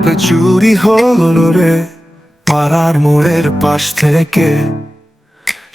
পেঁপে চুরি হলো রে পাড়ার মোড়ের পাশ থেকে।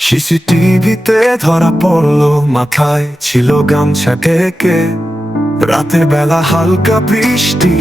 সিসিটিভিতে ধরা পড়ল, মাথায় ছিল গামছা ঢেকে। রাতের বেলা হালকা বৃষ্টি,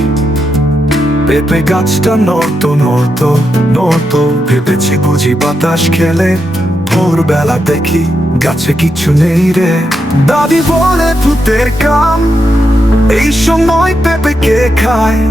পেঁপে গাছটা নড়তো নড়তো নড়তো। ভেবেছি বুঝি বাতাস খেলে, ভোরবেলা দেখি গাছে কিছু নেই রে। দাদি বলে ভূতের কাম, এই সময় পেঁপে কে খায়?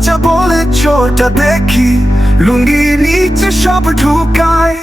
পচা বলে চোরটা দেখি লুঙ্গি নিচে সব ঢুকায়।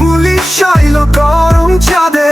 পুলিশ আইলো গরম চাঁদে,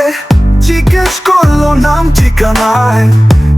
জিজ্ঞেস করল নাম ঠিকানায়।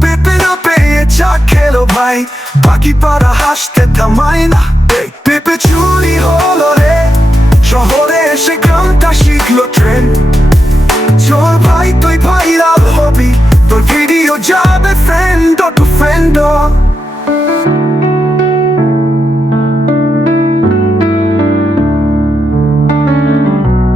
পেপে না পেয়ে চা খেলো ভাই, বাকি পাড়া হাসতে থামায় না। পেপে চুরি হলো রে, শহরে এসে গ্রামটা শিখলো